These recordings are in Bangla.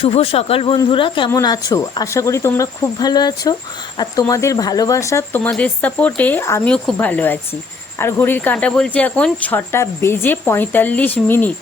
শুভ সকাল বন্ধুরা, কেমন আছো? আশা করি তোমরা খুব ভালো আছো। আর তোমাদের ভালোবাসা, তোমাদের সাপোর্টে আমিও খুব ভালো আছি। আর ঘড়ির কাঁটা বলছে এখন ছটা বেজে পঁয়তাল্লিশ মিনিট।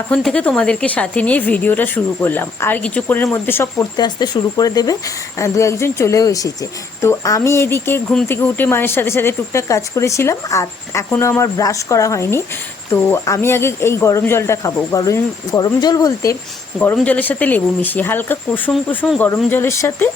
এখন থেকে তোমাদেরকে সাথে নিয়ে ভিডিওটা শুরু করলাম। আর কিছুক্ষণের মধ্যে সব পড়তে আসতে শুরু করে দেবে। দু একজন চলেও এসেছে। তো আমি এদিকে ঘুম থেকে উঠে মায়ের সাথে সাথে টুকটাক কাজ করেছিলাম, আর এখনও আমার ব্রাশ করা হয়নি। তো আমি আগে এই গরম জলটা খাব। গরম গরম জল বলতে গরম জলের সাথে লেবু মিশিয়ে, হালকা কুসুম কুসুম গরম জলের সাথে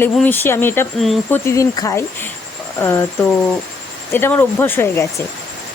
লেবু মিশিয়ে আমি এটা প্রতিদিন খাই। তো এটা আমার অভ্যাস হয়ে গেছে।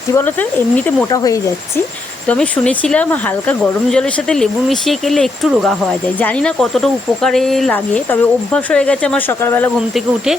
কী বলতো? এমনিতে মোটা হয়ে যাচ্ছি। তো আমি শুনেছিলাম হালকা গরম জলের সাথে লেবু মিশিয়ে খেলে একটু রোগা হওয়া যায়। জানি না কতটা উপকারে লাগে, তবে অভ্যাস হয়ে গেছে আমার সকালবেলা ঘুম থেকে উঠে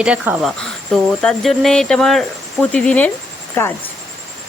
এটা খাওয়া। তো তার জন্যে এটা আমার প্রতিদিনের কাজ।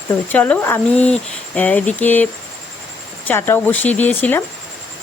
তো চলো আমি এদিকে চাটাও বসিয়ে দিয়েছিলাম।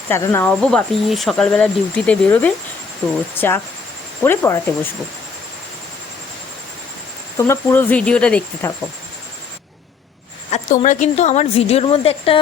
চাটা নামাবো, বাপি সকালবেলা ডিউটিতে বেরোবে, তো চা করে পড়াতে বসবো। তোমরা পুরো ভিডিওটা দেখতে থাকো। আর তোমরা কিন্তু আমার ভিডিওর মধ্যে একটা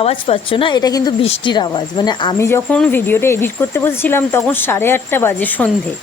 আওয়াজ পাচ্ছ না? এটা কিন্তু বৃষ্টির আওয়াজ। মানে আমি যখন ভিডিওটা এডিট করতে বসেছিলাম, তখন সাড়ে আটটা বাজে সন্ধে।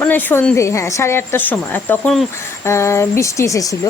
মানে সন্ধে হ্যাঁ সাড়ে আটটার সময়। আর তখন বৃষ্টি এসেছিল।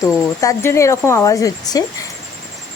তো তার জন্য এরকম আওয়াজ হচ্ছে।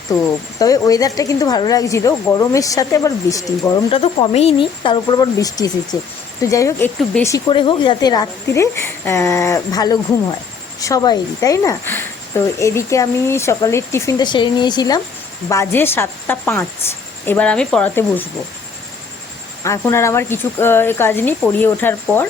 তো তবে ওয়েদারটা কিন্তু ভালো লাগছিল। গরমের সাথে আবার বৃষ্টি। গরমটা তো কমেই নি, তার উপর আবার বৃষ্টি এসেছে। তো যাই হোক, একটু বেশি করে হোক, যাতে রাত্রিরে ভালো ঘুম হয়। সবাইরই তাই না? তো এদিকে আমি সকালের টিফিনটা সেরে নিয়েছিলাম। বাজে সাতটা পাঁচ। এবার আমি পড়াতে বসবো। এখন আর আমার কিছু কাজ নেই, পড়িয়ে ওঠার পর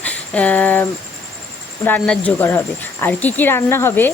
রান্নার জোগাড় হবে। আর কি কি রান্না হবে,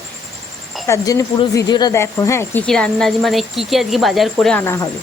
তার জন্য পুরো ভিডিওটা দেখো হ্যাঁ কী কী রান্না মানে কী কী আজকে বাজার করে আনা হবে।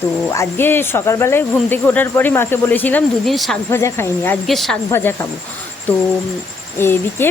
তো আজকে সকালবেলায় ঘুম থেকে ওঠার পরই মাকে বলেছিলাম, দুদিন শাক ভাজা খাইনি, আজকে শাক ভাজা খাব। তো এদিকে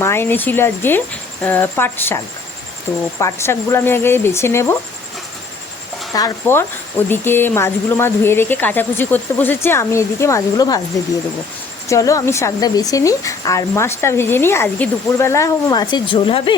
মা এনেছিল আজকে পাট শাক। তো পাট শাকগুলো আমি আগে বেছে নেব। তারপর ওদিকে মাছগুলো মা ধুয়ে রেখে কাচাকুচি করতে বসেছে, আমি এদিকে মাছগুলো ভাজতে দিয়ে দেবো। চলো আমি শাকটা বেছে নিই আর মাছটা ভেজে নিই। আজকে দুপুরবেলা মাছের ঝোল হবে,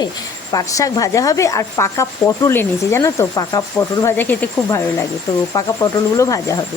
পাট শাক ভাজা হবে আর পাকা পটল এনেছে, জানো তো? পাকা পটল ভাজা খেতে খুব ভালো লাগে। তো পাকা পটলগুলো ভাজা হবে।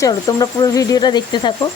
চলো তোমরা পুরো ভিডিওটা দেখতে থাকো।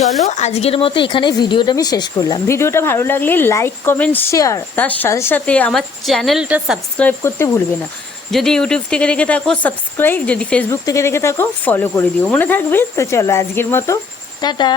চলো আজকের মতো এখানে ভিডিওটা আমি শেষ করলাম। ভিডিওটা ভালো লাগলে লাইক কমেন্ট শেয়ার তার সাথে সাথে আমার চ্যানেলটা সাবস্ক্রাইব করতে ভুলবে না। যদি ইউটিউব থেকে দেখে থাকো সাবস্ক্রাইব যদি ফেসবুক থেকে দেখে থাকো ফলো করে দিও। মনে থাকবে? তো চলো আজকের মতো। টাটা।